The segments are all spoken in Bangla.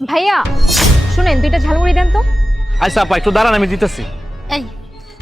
ভাইয়া শুনেন দুইটা ঝালমুড়ি দেন তো। আচ্ছা আপা একটু দাঁড়ান আমি দিতেছি। এই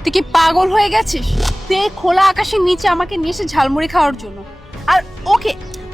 তুই কি পাগল হয়ে গেছিস? তুই এই খোলা আকাশের নিচে আমাকে নিয়ে এসে ঝালমুড়ি খাওয়ার জন্য। আর ওকে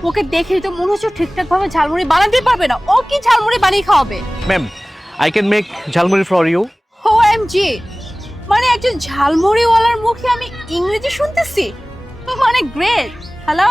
ওকে দেখে তো মনে হচ্ছে ঠিকঠাক ভাবে ঝালমুড়ি বানাতে পারবে না। ও কি ঝালমুড়ি বানিয়ে খাওয়াবে? Ma'am I can make jhalmuri for you O M G মানে একজন ঝালমুড়িওয়ালার মুখে আমি ইংরেজি শুনতেছি? মানে গ্রেট হ্যালো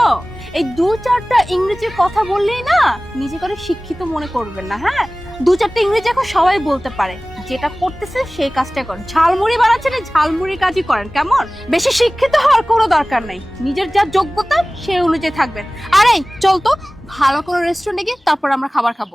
এই দু চারটা ইংরেজির কথা বললেই না নিজেকে অনেক শিক্ষিত মনে করবেন না হ্যাঁ? দু চারটা ইংরেজি এখন সবাই বলতে পারে। যেটা করতেছে সেই কাজটা করেন। ঝালমুড়ি বানাচ্ছেন এই ঝালমুড়ির কাজই করেন কেমন? বেশি শিক্ষিত হওয়ার কোনো দরকার নেই। নিজের যা যোগ্যতা সেই অনুযায়ী থাকবেন। আরে চল তো ভালো কোনো রেস্টুরেন্টে গিয়ে তারপর আমরা খাবার খাব।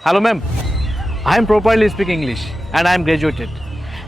Hello ma'am I am properly speak English and I am graduated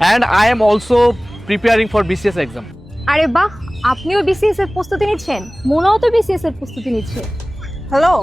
and I am also preparing for BCS exam আরে বাহ আপনিও বিসিএস এর প্রস্তুতি নিচ্ছেন? মোনাও তো বিসিএস এর প্রস্তুতি নিচ্ছে। হ্যালো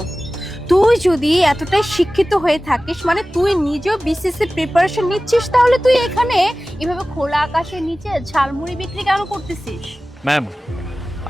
তুই যদি এতটাই শিক্ষিত হয়ে থাকিস মানে তুই নিজেও বিসিএসসি প্রিপারেশন নিচ্ছিস তাহলে তুই এখানে এভাবে খোলা আকাশের নিচে ঝালমুড়ি বিক্রি কেন করতেছিস? ম্যাম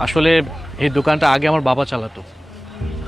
আসলে এই দোকানটা আগে আমার বাবা চালাতো।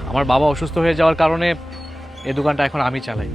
আমার বাবা অসুস্থ হয়ে যাওয়ার কারণে এই দোকানটা এখন আমি চালাই।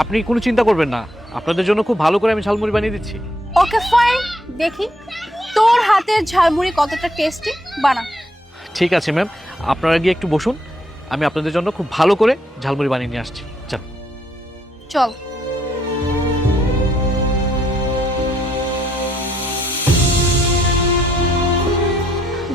আপনি কোনো চিন্তা করবেন না। আপনাদের জন্য খুব ভালো করে আমি ঝালমুড়ি বানিয়ে দিচ্ছি। ওকে ফাইন দেখি। তোর হাতের ঝালমুড়ি কতটা টেস্টি বানা। ঠিক আছে ম্যাম আপনারা গিয়ে একটু বসুন। আমি আপনাদের জন্য খুব ভালো করে ঝালমুড়ি বানিয়ে নিয়ে আসছি। চল। চল।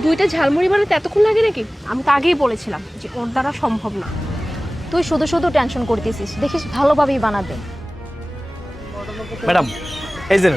দুইটা ঝালমুড়ি বানাতে এতক্ষণ লাগে নাকি? আমি তো আগেই বলেছিলাম যে ওর দ্বারা সম্ভব না। তুই শুধু শুধু টেনশন করতেছিস। দেখিস ভালোভাবেই বানাবে। ম্যাডাম এই যে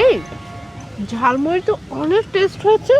এই ঝালমুড়ি তো অনেক টেস্ট হয়েছে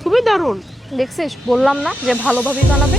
খুবই দারুণ। দেখছিস বললাম না যে ভালোভাবেই বানাবে?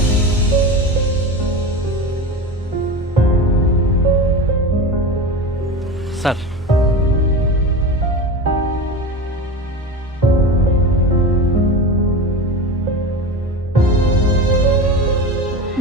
স্যার।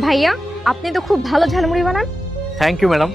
ভাইয়া আপনি তো খুব ভালো ঝালমুড়ি বানান। থ্যাংক ইউ ম্যাডাম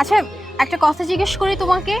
আচ্ছা একটা কথা জিজ্ঞেস করি তোমাকে।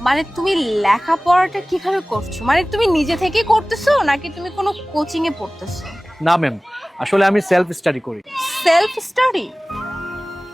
মানে তুমি লেখাপড়াটা কীভাবে করছ? মানে তুমি নিজে থেকেই করতেছো নাকি তুমি কোনো কোচিং এ পড়তেছো? না ম্যাম আসলে আমি সেলফ স্টাডি করি। সেলফ স্টাডি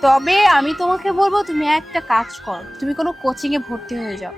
তবে আমি তোমাকে বলব তুমি একটা কাজ করো। তুমি কোনো কোচিং এ ভর্তি হয়ে যাও।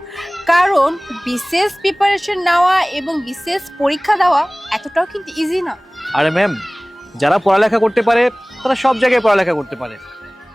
কারণ বিশেষ প্রিপারেশন নেওয়া এবং বিশেষ পরীক্ষা দেওয়া এতটাও কিন্তু ইজি না। আরে ম্যাম যারা পড়ালেখা করতে পারে তারা সব জায়গায় পড়ালেখা করতে পারে।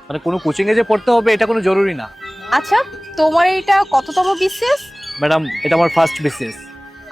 মানে কোনো কোচিংয়ে যে পড়তে হবে এটা কোনো জরুরি না। আচ্ছা তোমার এটা কততম বিশেষ ম্যাডাম এটা আমার ফার্স্ট বিসিএস।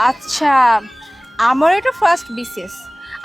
আচ্ছা আমার এটা ফার্স্ট বিশেষ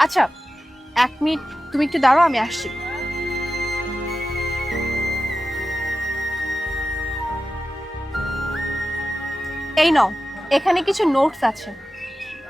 আচ্ছা এক মিনিট তুমি একটু দাঁড়াও আমি আসছি। এই নাও এখানে কিছু নোটস আছে।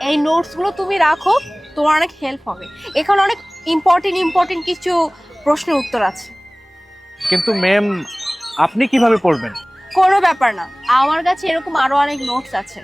এই নোটসগুলো তুমি রাখো তোমার অনেক হেল্প হবে। এখানে অনেক ইম্পর্টেন্ট ইম্পর্টেন্ট কিছু প্রশ্নের উত্তর আছে। কিন্তু ম্যাম আপনি কীভাবে পড়বেন? কোনো ব্যাপার না। আমার কাছে এরকম আরও অনেক নোটস আছে।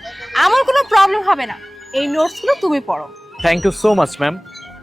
আমার কোনো প্রবলেম হবে না। এই নোটসগুলো তুমি পড়ো। Thank you so much ma'am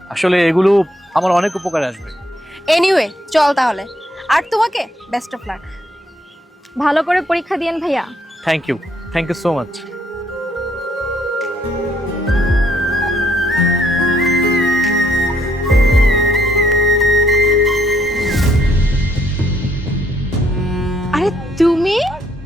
আসলে এগুলো আমার অনেক উপকারে আসবে। এনিওয়ে চল তাহলে। আর তোমাকে বেস্ট অফ লাক ভালো করে পরীক্ষা দিয়েন ভাইয়া। Thank you thank you so much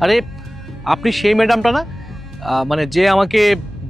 আরে আপনি সেই ম্যাডামটা না? মানে যে আমাকে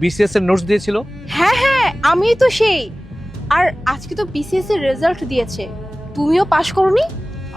বিসিএস এর নোটস দিয়েছিল? হ্যাঁ হ্যাঁ আমি তো সেই। আর আজকে তো বিসিএস এর রেজাল্ট দিয়েছে। তুমিও পাশ করনি?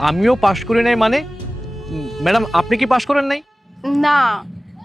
আমিও পাশ করি নাই মানে? ম্যাডাম আপনি কি পাশ করেন নাই? না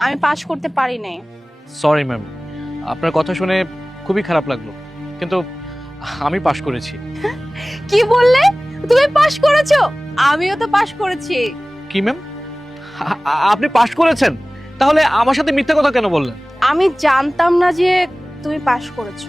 আমি পাশ করতে পারি নাই। সরি ম্যাম আপনার কথা শুনে খুবই খারাপ লাগল। কিন্তু আমি পাশ করেছি। কি বললে? তুমি পাশ করেছ? আমিও তো পাশ করেছি। কি ম্যাম আপনি পাশ করেছেন? তাহলে আমার সাথে মিথ্যা কথা কেন বললেন? আমি জানতাম না যে তুমি পাশ করেছ।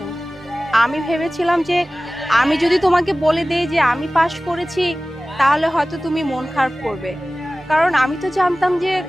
আমি ভেবেছিলাম যে আমি যদি তোমাকে বলে দেই যে আমি পাশ করেছি, তাহলে হয়তো তুমি মন খারাপ করবে। কারণ আমি তো জানতাম যে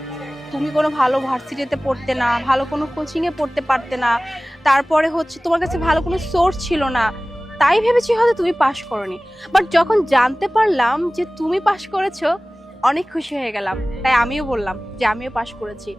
তুমি কোনো ভালো ভার্সিটিতে পড়তে না, ভালো কোনো কোচিংয়ে পড়তে পারতে না। তারপরে হচ্ছে তোমার কাছে ভালো কোনো সোর্স ছিল না। তাই ভেবেছি হয়তো তুমি পাশ করনি। বাট যখন জানতে পারলাম যে তুমি পাশ করেছ অনেক খুশি হয়ে গেলাম। তাই আমিও বললাম যে আমিও পাশ করেছি।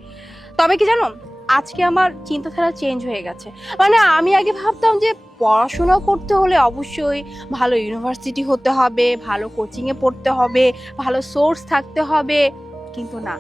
তবে কি জানো, আজকে আমার চিন্তাধারা চেঞ্জ হয়ে গেছে। মানে আমি আগে ভাবতাম যে পড়াশোনা করতে হলে অবশ্যই ভালো ইউনিভার্সিটি হতে হবে, ভালো কোচিংয়ে পড়তে হবে, ভালো সোর্স থাকতে হবে। কিন্তু না,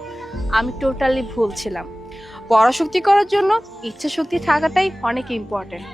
আমি টোটালি ভুল ছিলাম। পড়াশক্তি করার জন্য ইচ্ছা শক্তি থাকাটাই অনেক ইম্পর্টেন্ট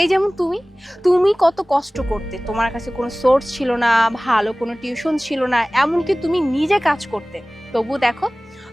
এই যেমন তুমি তুমি কত কষ্ট করতে। তোমার কাছে কোনো সোর্স ছিল না, ভালো কোনো টিউশন ছিল না, এমনকি তুমি নিজে কাজ করতে। তবু দেখো,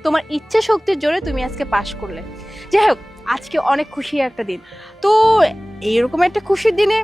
তোমার ইচ্ছে শক্তির জোরে তুমি আজকে পাশ করলে। যাই হোক, আজকে অনেক খুশি একটা দিন। তো এইরকম একটা খুশির দিনে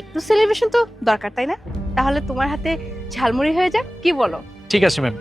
একটু সেলিব্রেশন তো দরকার, তাই না? তাহলে তোমার হাতে ঝালমুড়ি হয়ে যাক, কি বলো? ঠিক আছে ম্যাম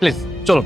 প্লিজ চলো।